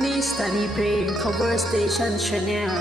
ที่นี่สถานีเพลง Cover Station Channel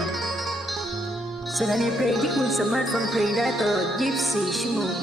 สถานีเพลงที่คุณสามารถฟังเพลงได้ตลอด 24 ชั่วโมง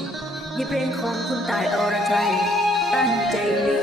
ยี่เพลงของคุณตายอรไทยตั้งใจลี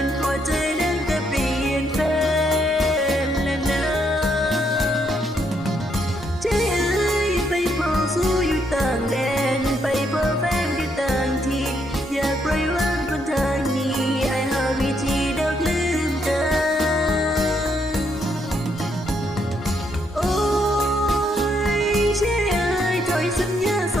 senyasa